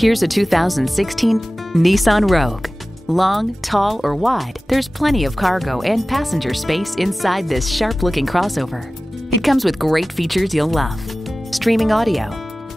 Here's a 2016 Nissan Rogue. Long, tall, or wide, there's plenty of cargo and passenger space inside this sharp-looking crossover. It comes with great features you'll love. Streaming audio,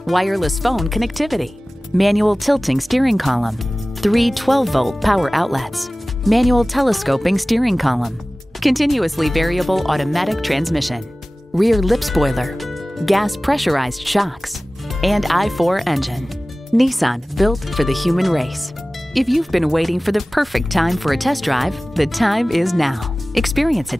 wireless phone connectivity, manual tilting steering column, three 12-volt power outlets, manual telescoping steering column, continuously variable automatic transmission, rear lip spoiler, gas pressurized shocks, and i4 engine. Nissan, built for the human race. If you've been waiting for the perfect time for a test drive, the time is now. Experience it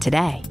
today.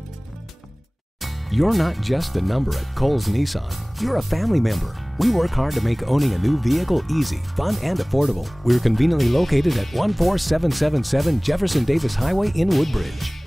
You're not just a number at Cowles Nissan. You're a family member. We work hard to make owning a new vehicle easy, fun, and affordable. We're conveniently located at 14777 Jefferson Davis Highway in Woodbridge.